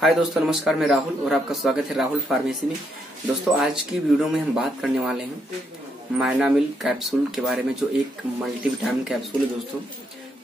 हाय दोस्तों, नमस्कार, मैं राहुल और आपका स्वागत है राहुल फार्मेसी में। दोस्तों, आज की वीडियो में हम बात करने वाले हैं माइनामिल कैप्सूल के बारे में, जो एक मल्टीविटामिन कैप्सूल है दोस्तों।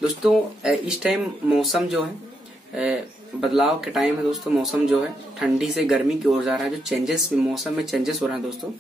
दोस्तों इस टाइम मौसम जो है बदलाव के टाइम है दोस्तों, मौसम जो है, ठंडी से गर्मी की ओर जा रहा है, जो चेंजेस मौसम में चेंजेस हो रहा है दोस्तों।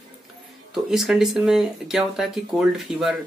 तो इस कंडीशन में क्या होता है कि कोल्ड फीवर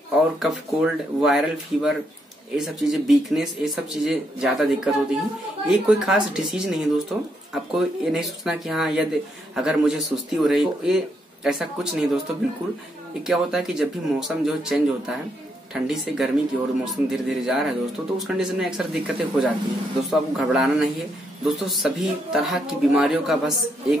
और कफ कोल्ड वायरल फीवर ये सब चीज़ें वीकनेस ये सब चीज़ें ज़्यादा दिक्कत होती है। ये कोई खास डिसीज नहीं है दोस्तों। आपको ये नहीं सोचना कि हाँ यदि अगर मुझे सुस्ती हो रही तो ये ऐसा कुछ नहीं दोस्तों, बिल्कुल। ये क्या होता है कि जब भी मौसम जो चेंज होता है, ठंडी से गर्मी की ओर मौसम धीरे धीरे जा रहा है दोस्तों तो उस कंडीशन में अक्सर दिक्कतें हो जाती है। दोस्तों, आपको घबराना नहीं है। दोस्तों, सभी तरह की बीमारियों का बस एक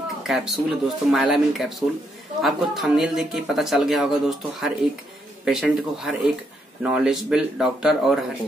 कैप्सूल है दोस्तों माइलामिन कैप्सूल आपको थंबनेल देख के पता चल गया होगा दोस्तों, हर एक पेशेंट को, हर एक नॉलेजेबल डॉक्टर और हर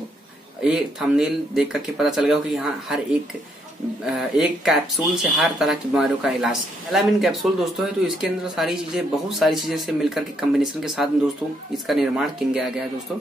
ये थंबनेल देख करके पता चल गया कि यहाँ हर एक एक कैप्सूल से हर तरह की बीमारियों का इलाज। एलामिन कैप्सूल दोस्तों है तो इसके अंदर सारी चीज़ें बहुत सारी चीज़ें से मिलकर के कम्बिनेशन के साथ में दोस्तों इसका निर्माण किया गया है दोस्तों।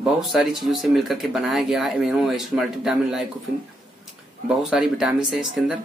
बहुत सारी चीज़ों से मिलकर के बनाया गया है एमिनो एसिड मल्टीविटामिन लाइकोफिन बहुत सारी विटामिन है इसके अंदर।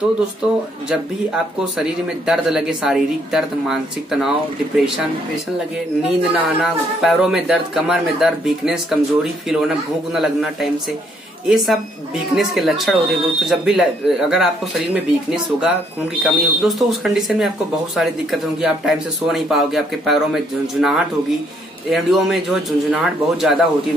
तो दोस्तों, जब भी आपको शरीर में दर्द लगे, शारीरिक दर्द, मानसिक तनाव डिप्रेशन डिप्रेशन लगे, नींद न आना, पैरों में दर्द, कमर में दर्द वीकनेस कमज़ोरी फील होना, भूख न लगना टाइम से, ये सब वीकनेस के लक्षण होते हैं दोस्तों। जब भी अगर आपको शरीर में वीकनेस होगा, खून की कमी होगी, दोस्तों, उस कंडीशन में आपको बहुत सारी दिक्कत होगी। आप टाइम से सो नहीं पाओगे, आपके पैरों में झुंझुनाहट होगी एंडियो में जो झुंझुनाहट बहुत ज़्यादा होती है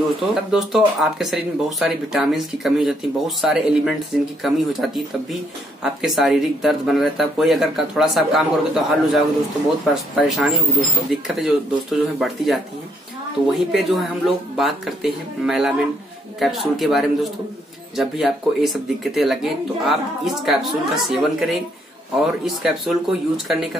दोस्तों, तब दोस्तों आपके शरीर में बहुत सारे विटामिन की कमी हो जाती है, बहुत सारे एलिमेंट्स जिनकी कमी हो जाती है, तब भी आपके शारीरिक दर्द बना रहता है। कोई अगर थोड़ा सा काम करोगे तो हल हो जाओगे दोस्तों, बहुत परेशानी होगी दोस्तों। दिक्कतें जो दोस्तों जो है बढ़ती जाती है। तो वहीं पे जो है हम लोग बात करते हैं मेलामिन कैप्सूल के बारे में दोस्तों। जब भी आपको ये सब दिक्कतें लगे तो आप इस कैप्सूल का सेवन करें और इस कैप्सूल को यूज़ करने का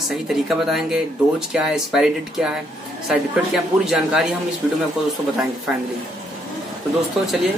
सही तरीका बताएँगे। डोज क्या है? एक्सपायरी डेट क्या है? साइड इफ़ेक्ट क्या पूरी जानकारी हम इस वीडियो में आपको दोस्तों बताएँगे फाइनली तो दोस्तों, चलिए।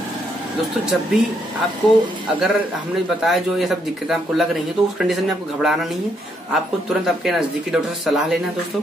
दोस्तों, जब भी आपको अगर हमने बताया जो ये सब दिक्कतें आपको लग रही है तो उस कंडीशन में आपको घबराना नहीं है। आपको तुरंत आपके नजदीकी डॉक्टर से सलाह लेना है दोस्तों।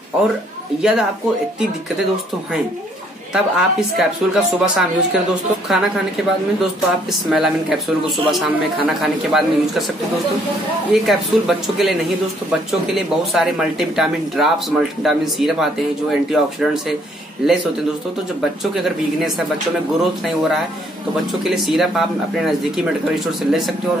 और यदि आपको इतनी दिक्कतें दोस्तों हैं तब आप इस कैप्सूल का सुबह शाम यूज़ करें दोस्तों। खाना खाने के बाद में दोस्तों आप इस मेलामिन कैप्सूल को सुबह शाम में खाना खाने के बाद में यूज़ कर सकते हैं दोस्तों। ये कैप्सूल बच्चों के लिए नहीं दोस्तों, बच्चों के लिए बहुत सारे मल्टीविटामिन ड्राफ्ट मल्टीविटामिन सीरप आते हैं जो एंटीऑक्सीडेंट से लेस होते हैं दोस्तों। तो जब बच्चों के अगर वीकनेस है, बच्चों में ग्रोथ नहीं हो रहा है तो बच्चों के लिए सीरप आप अपने नजदीकी मेडिकल स्टोर से ले सकते हो और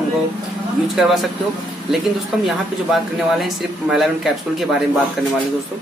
उनको यूज़ करवा सकते हो। लेकिन दोस्तों हम यहाँ पे जो बात करने वाले हैं, सिर्फ़ मेलामिन कैप्सूल के बारे में बात करने वाले हैं दोस्तों।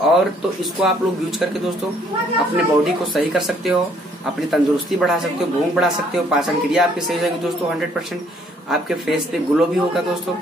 और तो इसको आप लोग यूज़ करके दोस्तों, अपने बॉडी को सही कर सकते हो, अपनी तंदुरुस्ती बढ़ा सकते हो, भूख बढ़ा सकते हो, पाचन क्रिया आपकी सही जाएगी दोस्तों हंड्रेड परसेंट आपके फेस पे ग्लो भी होगा दोस्तों।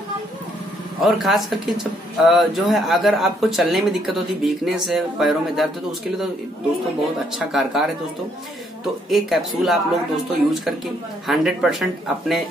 और खास करके जब जो है, अगर आपको चलने में दिक्कत होती वीकनेस है, पैरों में दर्द है तो उसके लिए तो दोस्तों बहुत अच्छा कारगर है दोस्तों। तो एक कैप्सूल आप लोग दोस्तों यूज़ करके हंड्रेड परसेंट अपने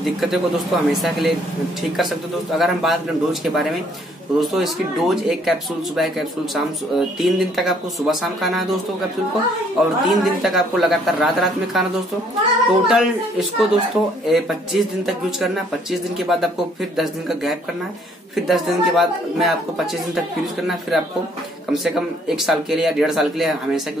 दिक्कतों को दोस्तों हमेशा के लिए ठीक कर सकते हो दोस्तों। अगर हम बात करें डोज के बारे में तो दोस्तों, इसकी डोज एक कैप्सूल सुबह कैप्सूल शाम तीन दिन तक आपको सुबह शाम खाना है दोस्तों कैप्सूल को, और तीन दिन तक आपको लगातार रात रात में खाना दोस्तों। टोटल इसको दोस्तों पच्चीस दिन तक यूज़ करना है। पच्चीस दिन के बाद आपको फिर दस दिन का गैप करना है। फिर दस दिन के बाद में आपको पच्चीस दिन तक यूज़ करना है। फिर आपको कम से कम एक साल के लिए या डेढ़ साल के लिए हमेशा के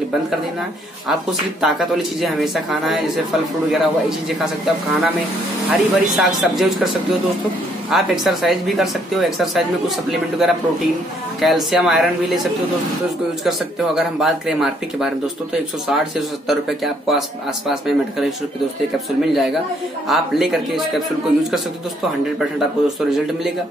लिए बंद कर देना है। आपको सिर्फ़ ताकत वाली चीज़ें हमेशा खाना है, जैसे फल, फ्रूट वगैरह हुआ, ये चीज़ें खा सकते हो आप। खाना में हरी भरी साग, सब्ज़ी यूज़ कर सकते हो दोस्तों। आप एक्सरसाइज भी कर सकते हो। एक्सरसाइज में कुछ सप्लीमेंट वगैरह, प्रोटीन, कैल्शियम, आयरन भी ले सकते हो दोस्तों तो इसको यूज़ कर सकते हो। अगर हम बात करें एमआरपी के बारे में दोस्तों तो 160 से 170 रुपए के आपको आसपास में मेडिकल स्टोर पे दोस्तों कैप्सूल मिल जाएगा। आप ले करके इस कैप्सूल को यूज़ कर सकते हो दोस्तों हंड्रेड परसेंट आपको दोस्तों रिज़ल्ट मिलेगा।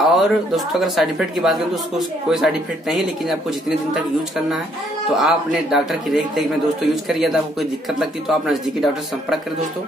और दोस्तों, अगर साइड इफ़ेक्ट की बात करें तो उसको कोई साइड इफ़ेक्ट नहीं, लेकिन आपको जितने दिन तक यूज़ करना है तो आप अपने डॉक्टर की रेख देख में दोस्तों यूज़ करिए। आपको कोई दिक्कत लगती तो आप नजदीकी डॉक्टर से संपर्क करें दोस्तों।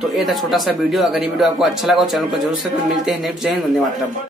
तो ये था छोटा सा वीडियो अगर ये वीडियो आपको अच्छा लगा चैनल को ज़रूर से मिलते हैं। नेक्स्ट जय हिंद, वंदे मातरम।